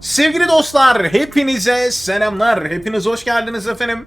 Sevgili dostlar, hepinize selamlar. Hepiniz hoş geldiniz efendim.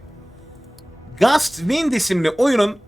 Gust Wind isimli oyunun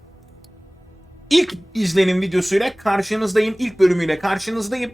ilk izlenim videosuyla karşınızdayım. İlk bölümüyle karşınızdayım.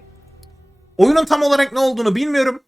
Oyunun tam olarak ne olduğunu bilmiyorum.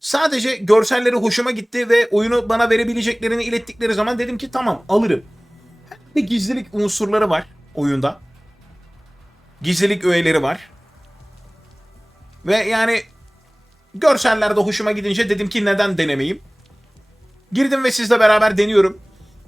Sadece görselleri hoşuma gitti ve oyunu bana verebileceklerini ilettikleri zaman dedim ki tamam alırım. Ve gizlilik unsurları var oyunda. Gizlilik öğeleri var. Ve yani görsellerde hoşuma gidince dedim ki neden denemeyeyim. Girdim ve sizle beraber deniyorum.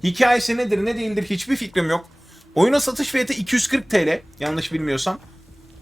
Hikayesi nedir ne değildir hiçbir fikrim yok. Oyunun satış fiyatı 240 TL yanlış bilmiyorsam.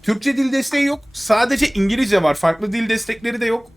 Türkçe dil desteği yok. Sadece İngilizce var. Farklı dil destekleri de yok.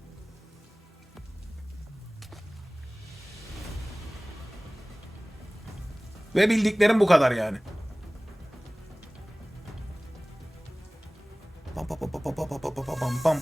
Ve bildiklerim bu kadar yani. Pam pam pam pam pam pam pam pam pam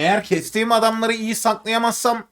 Eğer kestiğim adamları iyi saklayamazsam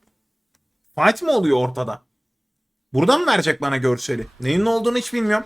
fight mı oluyor ortada? Buradan mı verecek bana görseli? Neyin ne olduğunu hiç bilmiyorum.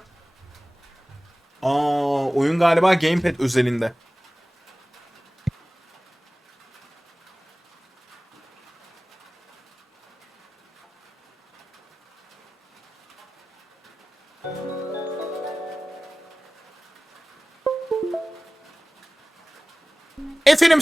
Aa, oyun galiba gamepad özelinde.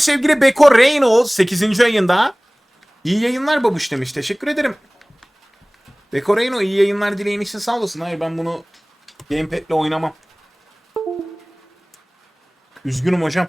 Sevgili Beko Reynolds 8. ayında iyi yayınlar babuş demiş. Teşekkür ederim. Beko Reyno iyi yayınlar dileğin için sağ olasın. Hayır ben bunu gamepad'le oynamam. Üzgünüm hocam.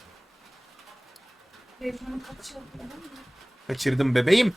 Kaçırdım bebeğim.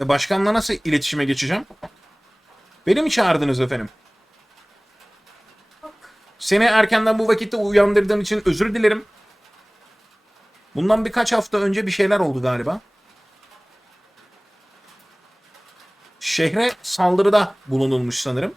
Başkanla nasıl iletişime geçeceğim? Beni mi çağırdınız efendim? Seni erkenden bu vakitte uyandırdığım için özür dilerim. Bundan birkaç hafta önce bir şeyler oldu galiba. Şehre saldırıda bulunulmuş sanırım.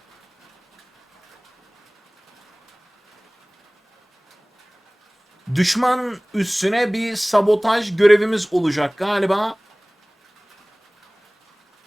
Düşman üstüne bir sabotaj görevimiz olacak galiba.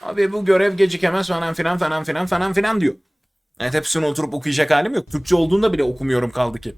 Abi bu görev gecikemez falan filan falan filan falan filan diyor. Evet hepsini oturup okuyacak halim yok. Türkçe olduğunda bile okumuyorum kaldı ki.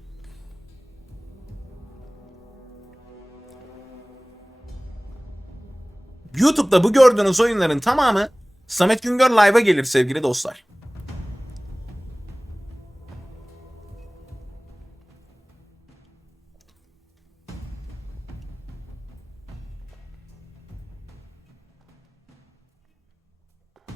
YouTube'da bu gördüğünüz oyunların tamamı Samet Güngör Live'a gelir sevgili dostlar.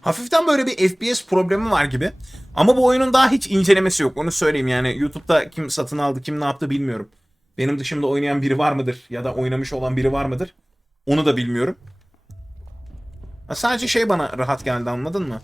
Hafiften böyle bir FPS problemi var gibi. Ama bu oyunun daha hiç incelemesi yok. Onu söyleyeyim yani. YouTube'da kim satın aldı, kim ne yaptı bilmiyorum. Benim dışımda oynayan biri var mıdır? Ya da oynamış olan biri var mıdır? Onu da bilmiyorum. Ha, sadece şey bana rahat geldi anladın mı?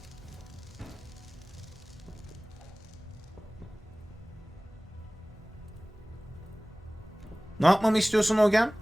Ne yapmamı istiyorsun Ogen?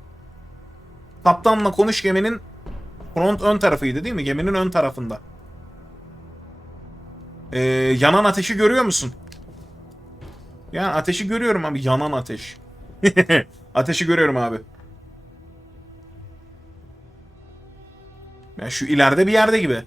Kaptanla konuş geminin front ön tarafıydı değil mi? Geminin ön tarafında. Ee, yanan ateşi görüyor musun? Ya ateşi görüyorum abi. Yanan ateş. ateşi görüyorum abi. Ya şu ileride bir yerde gibi.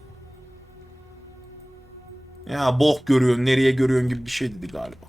Ya boh görüyorsun, nereye görüyorsun gibi bir şey dedi galiba.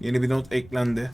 Yeni bir not eklendi.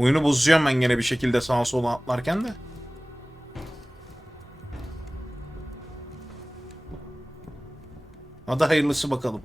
Oyunu bozacağım ben gene bir şekilde sağa sola atlarken de. Hadi hayırlısı bakalım.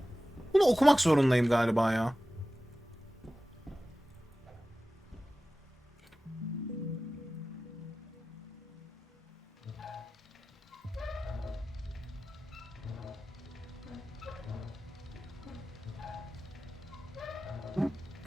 Bunu okumak zorundayım galiba ya.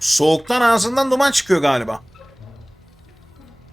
Soğuktan ağzından duman çıkıyor galiba.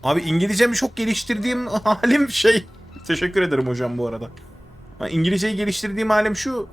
Abi İngilizcemi çok geliştirdiğim halim şey. Teşekkür ederim hocam bu arada. İngilizceyi geliştirdiğim halim şu.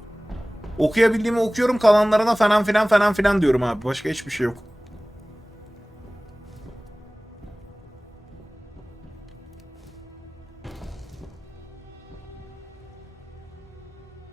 Okuyabildiğimi okuyorum kalanlarına falan filan falan filan diyorum abi. Başka hiçbir şey yok.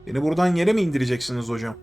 Beni buradan yere mi indireceksiniz hocam?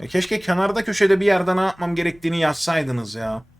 Ya keşke kenarda köşede bir yerde ne yapmam gerektiğini yazsaydınız ya.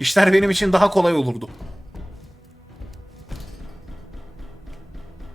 İşler benim için daha kolay olurdu.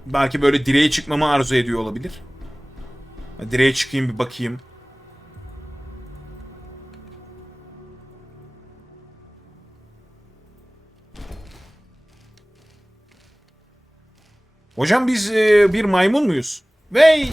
Belki böyle direğe çıkmamı arzu ediyor olabilir. Direğe çıkayım bir bakayım. Hocam biz e, bir maymun muyuz? Vey!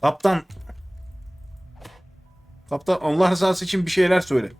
Kaptan. Kaptan Allah rızası için bir şeyler söyle.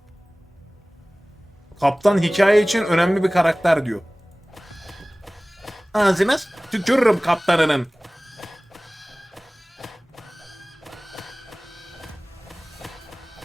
Kaptan hikaye için önemli bir karakter diyor. Ağzına tükürürüm kaptanının.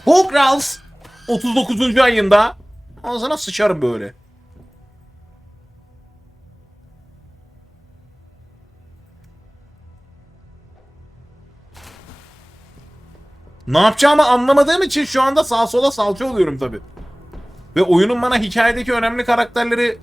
Hulk Ralph 39. ayında ağzına sıçarım böyle. Ne yapacağımı anlamadığım için şu anda sağ sola salça oluyorum tabi. Ve oyunun bana hikayedeki önemli karakterleri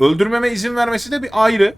öldürmeme izin vermesi de bir ayrı.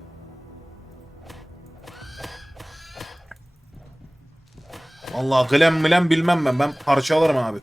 Vallahi glem milem bilmem ben. Ben parçalarım abi.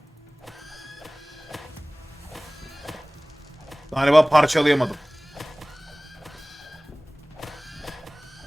Galiba parçalayamadım.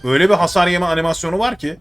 Öyle bir hasar yeme animasyonu var ki.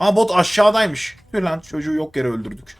Aa bot aşağıdaymış. Tüh lan çocuğu yok yere öldürdük.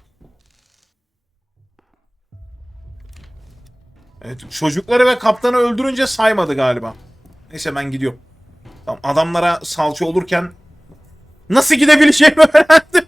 Evet çocukları ve kaptanı öldürünce saymadı galiba. Neyse ben gidiyorum. Tamam adamlara salça olurken nasıl gidebileceğimi öğrendim.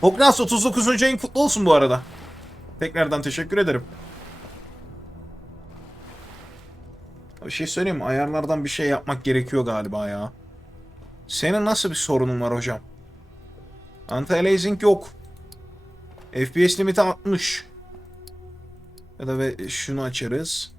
Hognas 39. ayın kutlu olsun bu arada. Tekrardan teşekkür ederim. Bir şey söyleyeyim mi? Ayarlardan bir şey yapmak gerekiyor galiba ya. Senin nasıl bir sorunun var hocam? Anti-aliasing yok. FPS limiti 60. Ya da ve şunu açarız.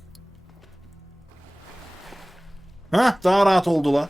Hah daha rahat oldu la.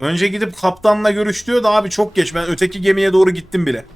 Önce gidip kaptanla görüş diyor da abi çok geç. Ben öteki gemiye doğru gittim bile.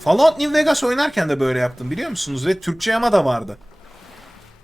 Fallout New Vegas oynarken de böyle yaptım biliyor musunuz? Ve Türkçe yama da vardı.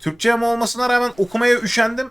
Türkçe yama olmasına rağmen okumaya üşendim.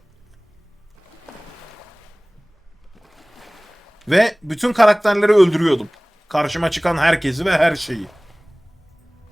Ve bütün karakterleri öldürüyordum. Karşıma çıkan herkesi ve her şeyi.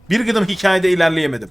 Bir gıdım hikayede ilerleyemedim.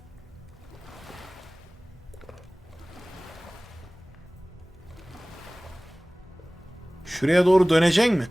Şuraya doğru dönecek mi?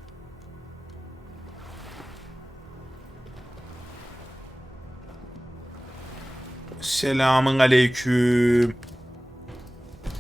Selamın aleyküm.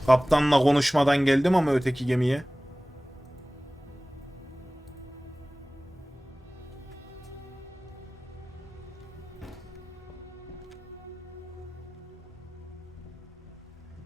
Kaptanla konuşmadan geldim ama öteki gemiye.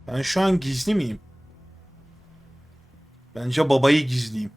Ben şu an gizli miyim? Bence babayı gizliyim.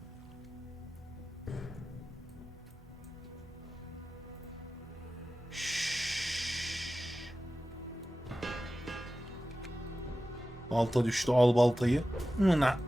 Balta düştü al baltayı. Mına.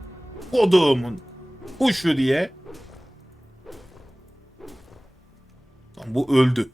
Koduğumun. Kuşu diye. Tamam, bu öldü.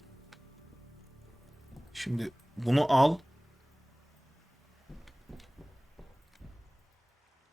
Şimdi bunu al.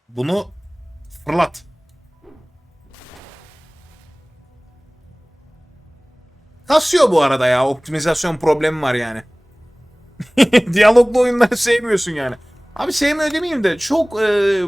Bunu fırlat. Kasıyor bu arada ya. Optimizasyon problemi var yani. Diyaloglu oyunları sevmiyorsun yani. Abi sevmiyor demeyeyim de çok e,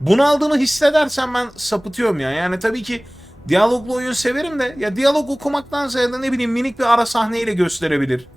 bunaldığını hissedersen ben sapıtıyorum ya. Yani tabii ki diyaloglu oyun severim de ya diyalog okumaktan ziyade ne bileyim minik bir ara sahneyle gösterebilir.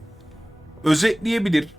Özetleyebilir.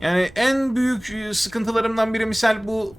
Yani en büyük e, sıkıntılarımdan biri misal bu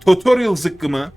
tutorial zıkkımı.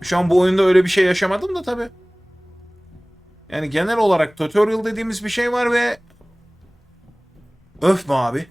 Şu an bu oyunda öyle bir şey yaşamadım da tabii. Yani genel olarak tutorial dediğimiz bir şey var ve öf be abi.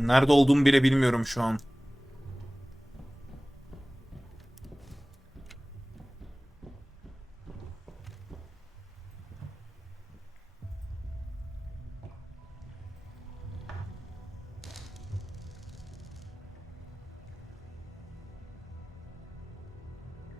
Ben nerede olduğumu bile bilmiyorum şu an.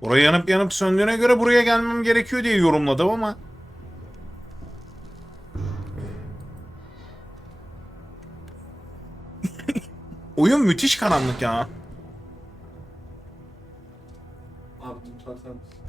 Oraya yanıp yanıp söndüğüne göre buraya gelmem gerekiyor diye yorumladım ama. Müthiş karanlık ya. Abi sen misin?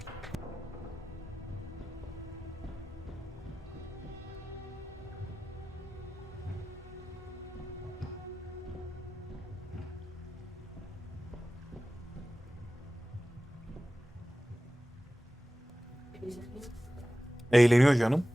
Eğleniyor canım.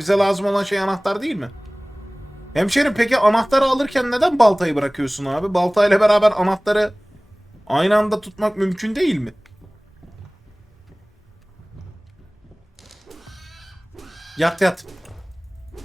Bize lazım olan şey anahtar değil mi? Hemşerim peki anahtarı alırken neden baltayı bırakıyorsun abi? Baltayla beraber anahtarı aynı anda tutmak mümkün değil mi? Yat yat.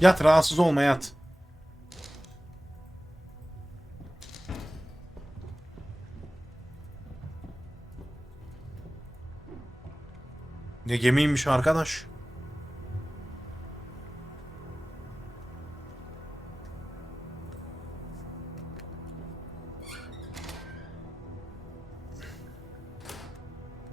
Yat rahatsız olma yat. Ne gemiymiş arkadaş?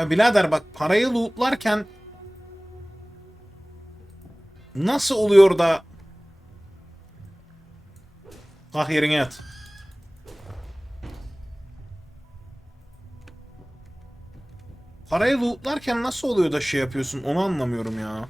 Ya birader bak parayı lootlarken nasıl oluyor da Kalk yerine yat. Parayı lootlarken nasıl oluyor da şey yapıyorsun onu anlamıyorum ya.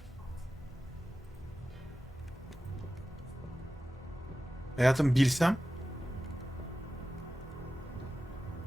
Hayatım bilsem.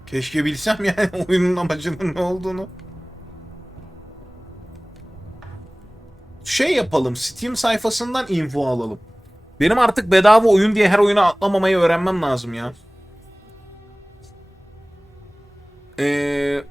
Keşke bilsem yani oyunun amacının ne olduğunu. Şey yapalım Steam sayfasından info alalım. Benim artık bedava oyun diye her oyuna atlamamayı öğrenmem lazım ya. Ee,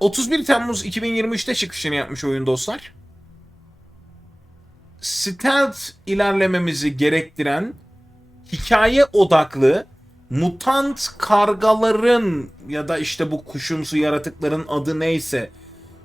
31 Temmuz 2023'te çıkışını yapmış oyun dostlar. Stealth ilerlememizi gerektiren hikaye odaklı mutant kargaların ya da işte bu kuşumsu yaratıkların adı neyse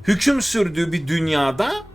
hüküm sürdüğü bir dünyada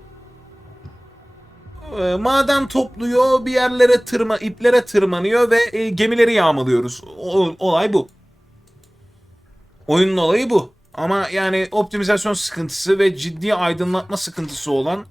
e, maden topluyor, bir yerlere tırma, iplere tırmanıyor ve e, gemileri yağmalıyoruz. O- olay bu. Oyunun olayı bu. Ama yani optimizasyon sıkıntısı ve ciddi aydınlatma sıkıntısı olan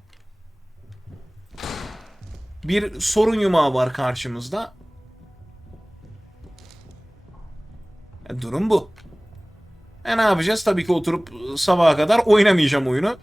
bir sorun yumağı var karşımızda. E, durum bu. E ne yapacağız? Tabii ki oturup e, sabaha kadar oynamayacağım oyunu.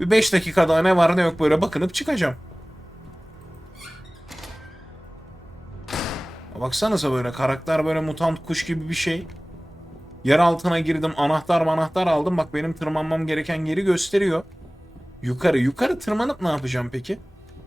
Bir 5 dakikada ne var ne yok böyle bakınıp çıkacağım. Baksanıza böyle karakter böyle mutant kuş gibi bir şey. Yer altına girdim anahtar manahtar aldım. Bak benim tırmanmam gereken yeri gösteriyor. Yukarı yukarı tırmanıp ne yapacağım peki?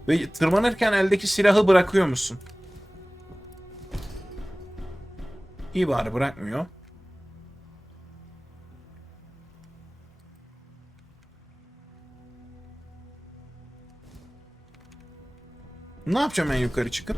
Ve tırmanırken eldeki silahı bırakıyor musun? İyi bari bırakmıyor. Ne yapacağım ben yukarı çıkıp?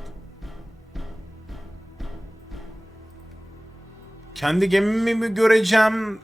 Kendi gemimi mi göreceğim?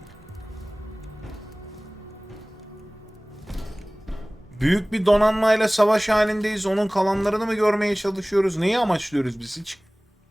Büyük bir donanmayla savaş halindeyiz. Onun kalanlarını mı görmeye çalışıyoruz? Neyi amaçlıyoruz biz hiç?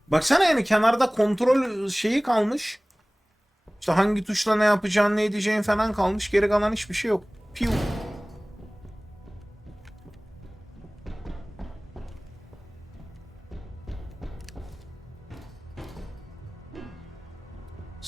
Baksana yani kenarda kontrol şeyi kalmış. İşte hangi tuşla ne yapacağın, ne edeceğin falan kalmış. Geri kalan hiçbir şey yok. Piu.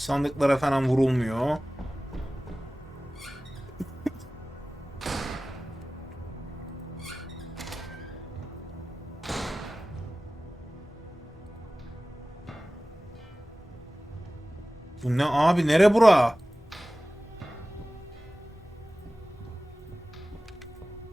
Sandıklara falan vurulmuyor. Bu ne abi nere bura?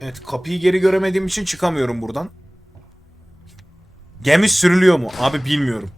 Evet kapıyı geri göremediğim için çıkamıyorum buradan. Gemi sürülüyor mu? Abi bilmiyorum.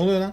Oluyor lan?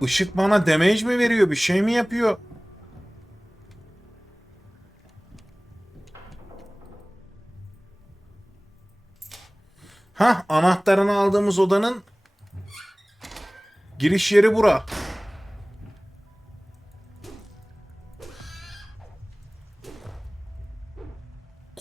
Işık bana damage mi veriyor? Bir şey mi yapıyor? Hah, anahtarını aldığımız odanın giriş yeri bura.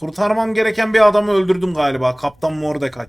Kurtarmam gereken bir adamı öldürdüm galiba. Kaptan Mordecai.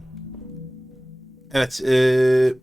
Evet. Ee...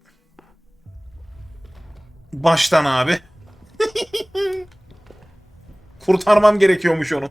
Baştan abi. Kurtarmam gerekiyormuş onu.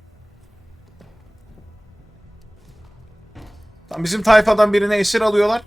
Tamam, bizim tayfadan birini esir alıyorlar.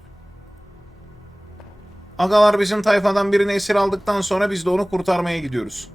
Agalar bizim tayfadan birini esir aldıktan sonra biz de onu kurtarmaya gidiyoruz.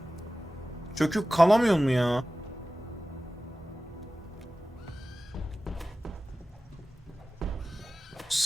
Çökük kalamıyor mu ya?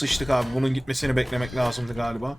Sıçtık abi. Bunun gitmesini beklemek lazımdı galiba.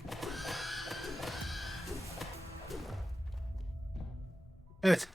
Evet.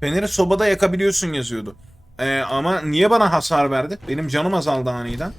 Feneri sobada yakabiliyorsun yazıyordu. Ee, ama niye bana hasar verdi? Benim canım azaldı aniden.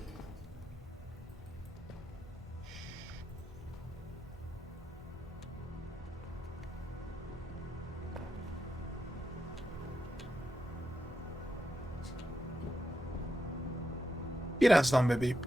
Birazdan bebeğim.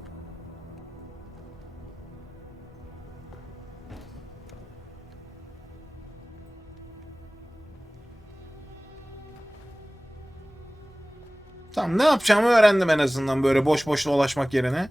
Tamam ne yapacağımı öğrendim en azından böyle boş boş dolaşmak yerine.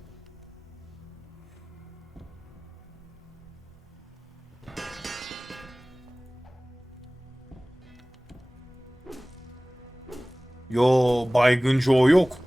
Yo baygın Joe yok.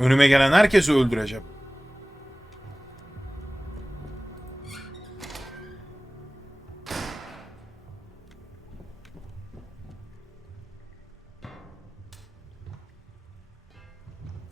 Önüme gelen herkesi öldüreceğim.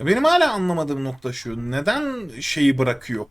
Benim hala anlamadığım nokta şu. Neden şeyi bırakıyor?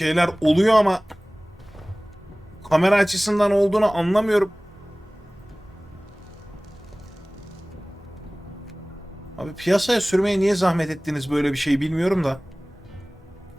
Şeyler oluyor ama kamera açısından olduğunu anlamıyorum. Abi piyasaya sürmeye niye zahmet ettiniz böyle bir şey bilmiyorum da.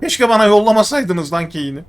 Keşke bana yollamasaydınız lan keyini.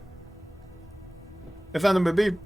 Efendim bebeğim.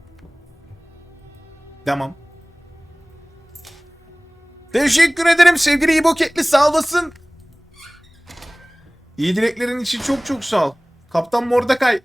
Tamam. Teşekkür ederim sevgili İboketli sağ olasın. İyi dileklerin için çok çok sağ ol. Kaptan Mordecai.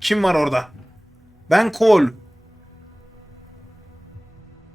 Kim var orada? Ben Cole.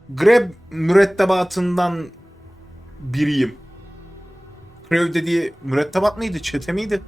Grab mürettebatından biriyim. Krev dediği mürettebat mıydı? Çete miydi?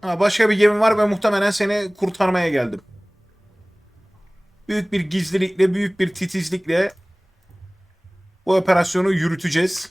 Ha, başka bir gemi var ve muhtemelen seni kurtarmaya geldim. Büyük bir gizlilikle, büyük bir titizlikle bu operasyonu yürüteceğiz.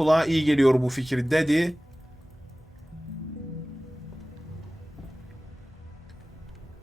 Kulağa iyi geliyor bu fikir dedi.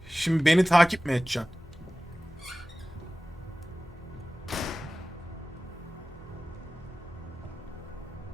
Şimdi beni takip mi edeceksin?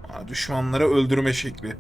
Ha, düşmanları öldürme şekli.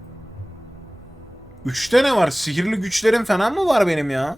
Üçte ne var? Sihirli güçlerim falan mı var benim ya?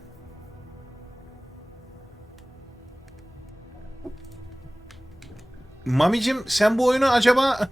Mamicim sen bu oyunu acaba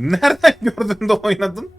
nereden gördün de oynadın?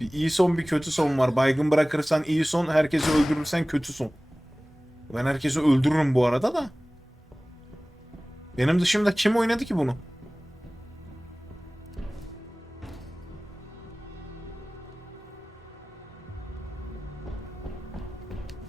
Bir iyi son bir kötü son var. Baygın bırakırsan iyi son, herkesi öldürürsen kötü son. Ben herkesi öldürürüm bu arada da. Benim dışımda kim oynadı ki bunu?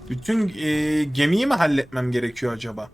Bütün e, gemiyi mi halletmem gerekiyor acaba?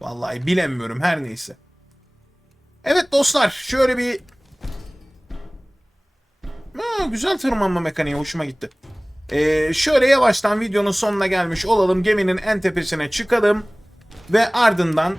Vallahi bilemiyorum her neyse. Evet dostlar şöyle bir ha, güzel tırmanma mekaniği hoşuma gitti. Ee, şöyle yavaştan videonun sonuna gelmiş olalım. Geminin en tepesine çıkalım. Ve ardından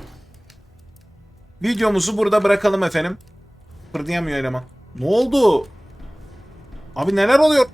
videomuzu burada bırakalım efendim. Fırdayamıyor eleman. Ne oldu? Abi neler oluyor?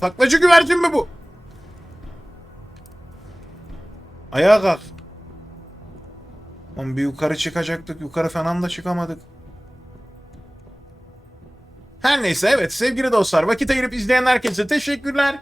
Taklacı güvercin mi bu? Ayağa kalk. Lan bir yukarı çıkacaktık. Yukarı falan da çıkamadık. Her neyse evet sevgili dostlar vakit ayırıp izleyen herkese teşekkürler.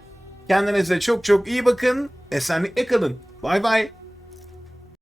Kendinize çok çok iyi bakın. Esenlikle kalın. Bay bay.